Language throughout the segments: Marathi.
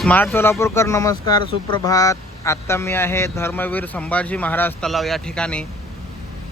स्मार्ट सोलापूरकर नमस्कार सुप्रभात. आत्ता मी आहे धर्मवीर संभाजी महाराज तलाव या ठिकाणी.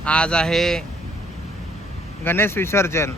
आज आहे गणेश विसर्जन.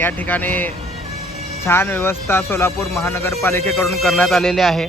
या ठिकाणी छान व्यवस्था सोलापूर महानगरपालिकेकडून करण्यात आलेली आहे.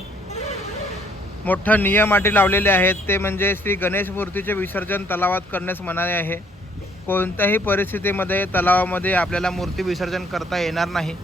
मोठं नियम अटी लावलेले आहेत. ते म्हणजे श्री गणेश मूर्तीचे विसर्जन तलावात करण्यास मनाई आहे. कोणत्याही परिस्थितीमध्ये तलावामध्ये आपल्याला मूर्ती विसर्जन करता येणार नाही.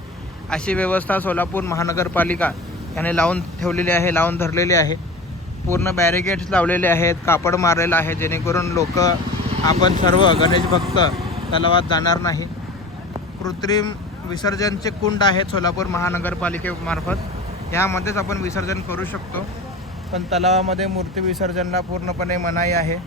अशी व्यवस्था सोलापूर महानगरपालिका त्याने लावून ठेवलेली आहे लावून धरलेली आहे. पूर्ण बॅरिकेड्स लावलेले आहेत कापड मारलेलं आहे जेणेकरून लोक आपण सर्व गणेश भक्त तलावात जाणार नाही. कृत्रिम विसर्जनचे कुंड आहेत सोलापूर महानगरपालिकेमार्फत. यामध्येच आपण विसर्जन करू शकतो. पण तलावामध्ये मूर्ती विसर्जनला पूर्णपणे मनाई आहे.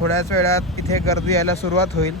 थोड्याच वेळात इथे गर्दी यायला सुरुवात होईल.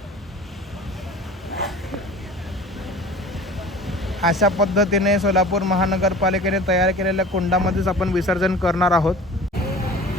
अशा पद्धतीने सोलापूर महानगरपालिकेने तयार केलेल्या कुंडामध्येच आपण विसर्जन करणार आहोत.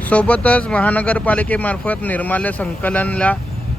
सोबतच महानगरपालिकेमार्फत निर्माल्य संकलनला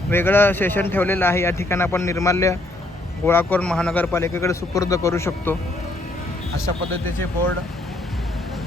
वेगळं सेशन ठेवलेलं आहे. या ठिकाणी आपण निर्माल्य गोळा करून महानगरपालिकेकडे सुपूर्द करू शकतो. अशा पद्धतीचे बोर्ड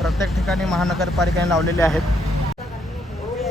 प्रत्येक ठिकाणी महानगरपालिकेने लावलेले आहेत.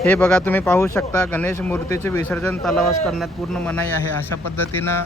हे बघा तुम्ही पाहू शकता गणेश मूर्तीचे विसर्जन तलावास करण्यात पूर्ण मनाई आहे. अशा पद्धतीनं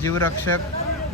जीवरक्षक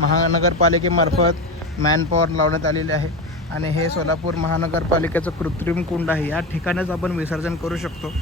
महानगरपालिकेमार्फत मॅनपॉवर लावण्यात आलेले आहे. आणि हे सोलापूर महानगरपालिकेचं कृत्रिम कुंड आहे. या ठिकाणीच आपण विसर्जन करू शकतो.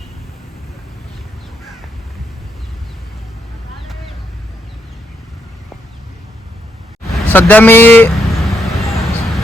सध्या मी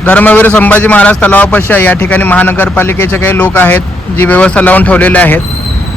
धर्मवीर संभाजी महाराज तलावापाशी आहे. या ठिकाणी महानगरपालिकेचे काही लोक आहेत जी व्यवस्था लावून ठेवलेले आहेत.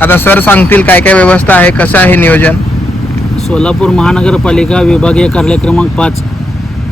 आता सर सांगतील काय काय व्यवस्था आहे कसं आहे नियोजन? सोलापूर महानगरपालिका विभागीय कार्यालय क्रमांक पाच.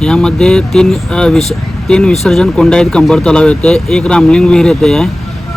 यामध्ये तीन विस तीन विसर्जन कुंड आहेत कंबर तलाव येते एक रामलिंग विहीर येते आहे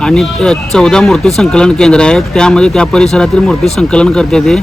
आणि चौदा मूर्ती संकलन केंद्र आहेत. त्यामध्ये त्या परिसरातील मूर्ती संकलन करते ते.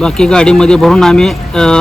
बाकी गाडीमध्ये भरून आम्ही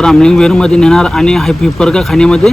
रामलिंग विहीरमध्ये नेणार आणि हिपरका खाणीमध्ये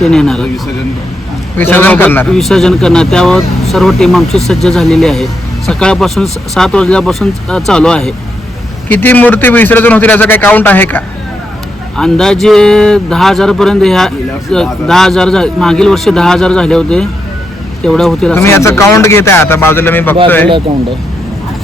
ते नेणार. विसर्जन विसर्जन करणार. त्यावर सर्व टीम आमची सज्ज झालेली आहे. सकाळपासून स- सात वाजल्यापासून चालू आहे. किती मूर्ती विसर्जन होतील याचा काही काउंट आहे का? अंदाजे दहा हजारपर्यंत ह्या दहा हजार झा- मागील वर्षी दहा हजार झाले होते. तेवढ्या होतील असं तुम्ही याचं अंदाजे. काउंट घेताय आता बाजूला मी बघतोय. बाजूला count आहे.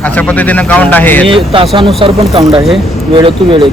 अशा पद्धतीनं काउंट आहे आणि तासानुसार पण काउंट आहे वेळेत तू वेळेत.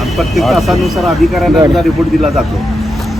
आणि प्रत्येक तासानुसार अधिकाऱ्यांना एकदा रिपोर्ट दिला जातो.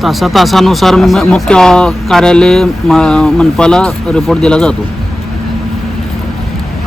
तासा तासानुसार म- मुख्य कार्यालय म- मनपाला रिपोर्ट दिला जातो.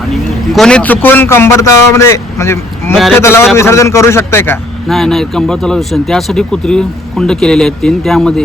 आणि कोणी चुकून कंबर तलावामध्ये म्हणजे मुख्य तलावात विसर्जन करू शकतंय का? नाही नाही कंबर तलाव विसर्जन. त्यासाठी कुत्री कुंड केलेले आहेत तीन. त्यामध्ये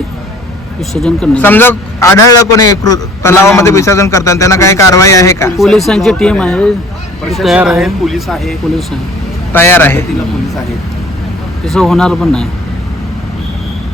विसर्जन करणे समजा आढळलं कोणी कृ- तलावामध्ये विसर्जन करताना त्यांना काही कारवाई आहे का? पोलिसांची टीम आहे. ती प्रशासन तयार आहे. आहे पोलीस आहे. पोलीस आहे. तयार आहे. तिला पोलीस आहेत. तसं होणार पण नाही.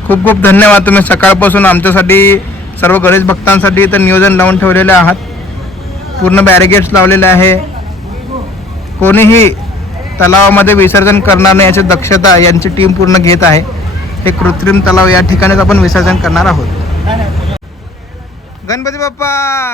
खूप खूप धन्यवाद तुम्ही सकाळपासून आमच्यासाठी सर्व गणेश भक्तांसाठी इथं नियोजन लावून ठेवलेले आहात. पूर्ण बॅरिगेड्स लावलेले आहे. कोणीही तलावामध्ये विसर्जन करणार नाही याची दक्षता यांची टीम पूर्ण घेत आहे. हे कृत्रिम तलाव या ठिकाणीच आपण विसर्जन करणार आहोत. गणपती बाप्पा!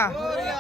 मोरया.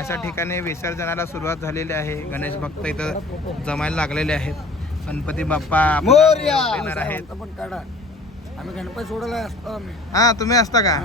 अशा ठिकाणी विसर्जनाला सुरुवात झालेली आहे. गणेश भक्त इथं जमायला लागलेले आहेत. गणपती बाप्पा येणार आहेत. आम्ही गणपती सोडायला असतो हा तुम्ही असता का?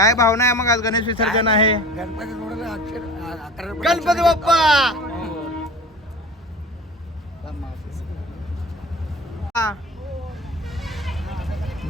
काय भावना आहे मग आज गणेश विसर्जन आहे? गणपती सोडायला अक्षर अकरा गणपती बाप्पा!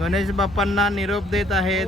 गणेश बाप्पांना निरोप देत आहेत.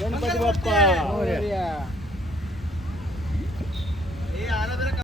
गणपती बाप्पा.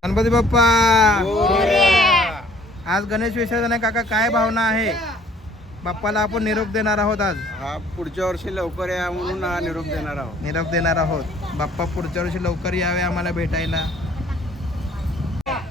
गणपती बाप्पा! आज गणेश विसर्जन आहे काका काय भावना आहे? बाप्पाला आपण निरोप देणार आहोत आज. हा पुढच्या वर्षी लवकर या म्हणून हा निरोप देणार आहोत. निरोप देणार आहोत. बाप्पा पुढच्या वर्षी लवकर यावे आम्हाला भेटायला.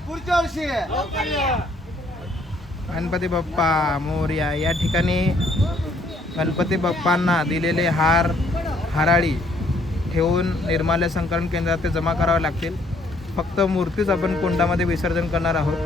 पुढच्या वर्षी. गणपती बाप्पा मोर्या या ठिकाणी गणपती बाप्पांना दिलेले हार हराळी ठेवून निर्माल्य संकलन केंद्रात ते जमा करावे लागतील. फक्त मूर्तीच आपण कुंडामध्ये विसर्जन करणार आहोत.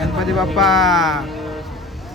Yan pa?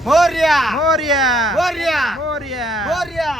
Moria! Moria! Moria! Moria! Moria!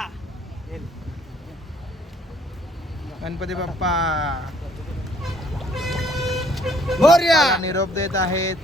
Yan pa? Moria! Wala Rob de Tahit.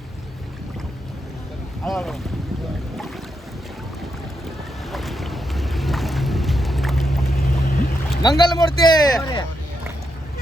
Langgal Murti! Moria!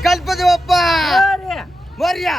Kalpa di ba! Moria! Moria!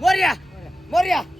Moria! Moria!